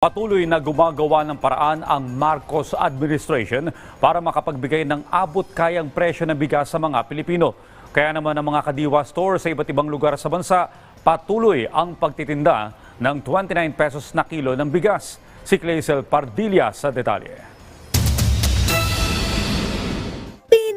Patuloy na gumagawa ng paraan ang Marcos administration para makapagbigay ng abot kayang presyo ng bigas sa mga Pilipino. Kaya naman ang mga kadiwa store sa iba't ibang lugar sa bansa patuloy ang pagtitinda ng 29 pesos na kilo ng bigas. Si Clazel Pardilla sa detalye.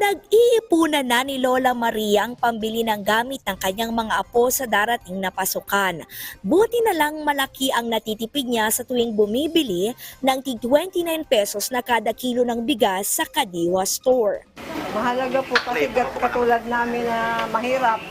Pinag-iipunan na ni Lola Maria ang pambili ng gamit ng kanyang mga apo sa darating na pasukan. Buti na lang malaki ang natitipid niya sa tuwing bumibili ng tig 29 pesos na kada kilo ng bigas sa Kadiwa Store. Mahalaga po kasi katulad namin na mahirap,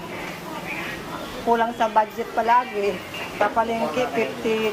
kulang sa budget palagi. Kapalengke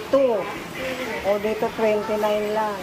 52 o dito 29 lang.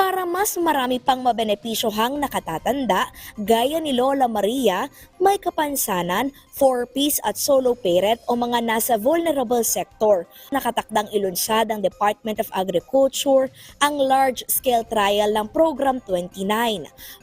Para mas marami pang mabenepisyohang nakatatanda, gaya ni Lola Maria, may kapansanan, 4-piece at solo parent o mga nasa vulnerable sector. Nakatakdang ilunsad ng Department of Agriculture ang large-scale trial ng Program 29.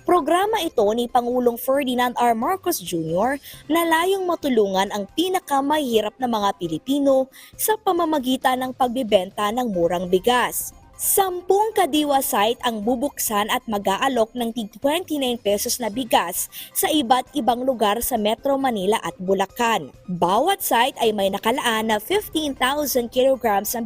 Programa ito ni Pangulong Ferdinand R. Marcos Jr. na layong matulungan ang pinakamahirap na mga Pilipino sa pamamagitan ng pagbibenta ng murang bigas. Sampung kadiwa site ang bubuksan at mag-aalok ng tig 29 pesos na bigas sa iba't ibang lugar sa Metro Manila at Bulacan. Bawat site ay may nakalaan na 15,000 kilograms ng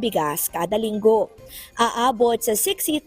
bigas kada linggo. Aabot sa 60,000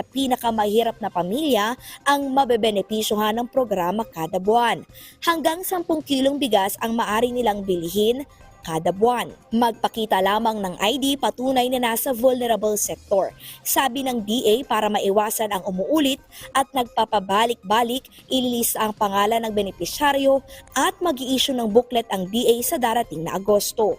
na pinakamahirap na pamilya ang mabebenepisyohan ng programa kada buwan. Hanggang 10 kilong bigas ang maari nilang bilhin kada buwan. Magpakita lamang ng ID patunay na nasa vulnerable sector. Sabi ng DA para maiwasan ang umuulit at nagpapabalik-balik, ililista ang pangalan ng benepisyaryo at mag issue ng booklet ang DA sa darating na Agosto.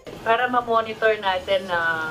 para ma-monitor natin na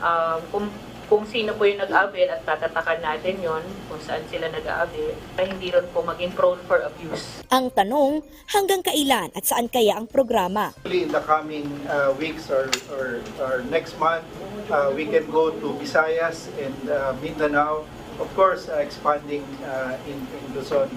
ah, kung, kung sino po yung nag-avail at tatatakan natin yon kung saan sila nag-avail para hindi rin po maging prone for abuse. Ang tanong, hanggang kailan at saan kaya ang programa? Hopefully in the coming uh, weeks or, or, or next month, uh, we can go to Visayas and uh, Mindanao. Of course, uh, expanding uh, in, in Luzon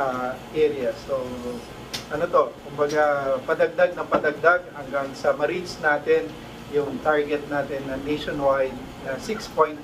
uh, area. So, ano to, kumbaga padagdag ng padagdag hanggang sa ma-reach natin yung target natin na nationwide na 6.9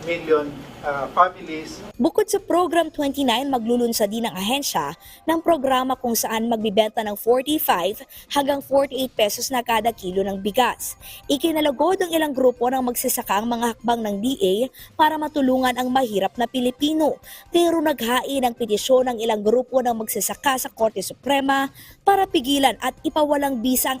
million uh, families Bukod sa Program 29, maglulunsad din ang ahensya ng programa kung saan magbibenta ng 45 hanggang 48 pesos na kada kilo ng bigas. Ikinalagod ng ilang grupo ng magsasaka ang mga hakbang ng DA para matulungan ang mahirap na Pilipino. Pero naghain ng petisyon ng ilang grupo ng magsasaka sa Korte Suprema para pigilan at ipawalang bisa ang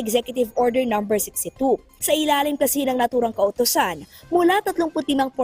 Executive Order No. 62. Sa ilalim kasi ng naturang kautosan, mula 35%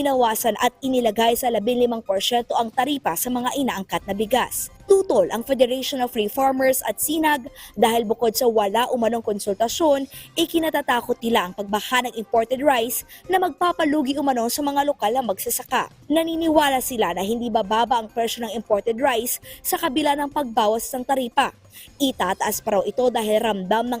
binawasan at inilagay sa 15% ang taripa sa mga inaangkat na bigas. Tutol ang Federation of Free Farmers at Sinag dahil bukod sa wala umanong konsultasyon, ikinatatakot nila ang pagbaha ng imported rice na magpapalugi umano sa mga lokal na magsasaka. Naniniwala sila na hindi bababa ang presyo ng imported rice sa kabila ng pagbawas ng taripa. Itataas pa raw ito dahil ramdam ng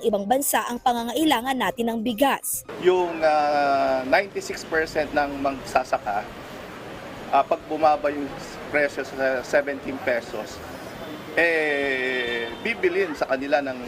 ibang bansa ang pangangailangan natin ng bigas. yung ah, 96% ng magsasaka, ah, pag bumaba yung presyo sa 17 pesos, eh, bibilin sa kanila ng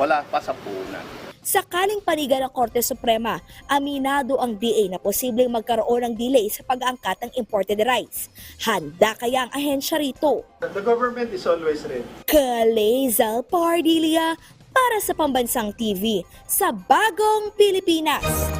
wala pa sa punan. Sakaling panigan ng Korte Suprema, aminado ang DA na posibleng magkaroon ng delay sa pag-angkat ng imported rice. Handa kaya ang ahensya rito? The government is always ready. Kalezal Pardilia para sa Pambansang TV sa Bagong Pilipinas.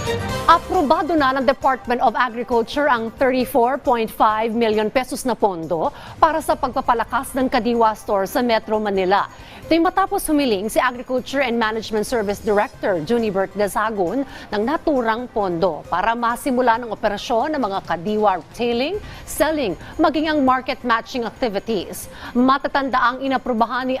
Aprobado na ng Department of Agriculture ang 34.5 million pesos na pondo para sa pagpapalakas ng Kadiwa Store sa Metro Manila. Ito matapos humiling si Agriculture and Management Service Director Junibert Desagun ng naturang pondo para masimula ng operasyon ng mga Kadiwa retailing, selling, maging ang market matching activities. Matatanda ang inaprubahan ni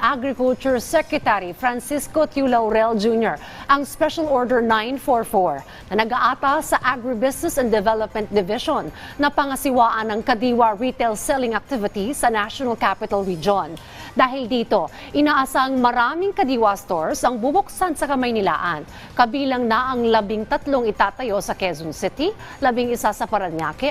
Agriculture Secretary Francisco Tiu Laurel Jr. ang Special Order 944 na nag-aata sa Agribusiness and Development Division na pangasiwaan ng Kadiwa retail selling activities sa National Capital Region. Dahil dito, inaasang maraming Kadiwa stores ang bubuksan sa Kamaynilaan. Kabilang na ang labing tatlong itatayo sa Quezon City, labing isa sa Paranaque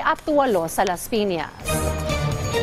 at tuwalo sa Las Piñas.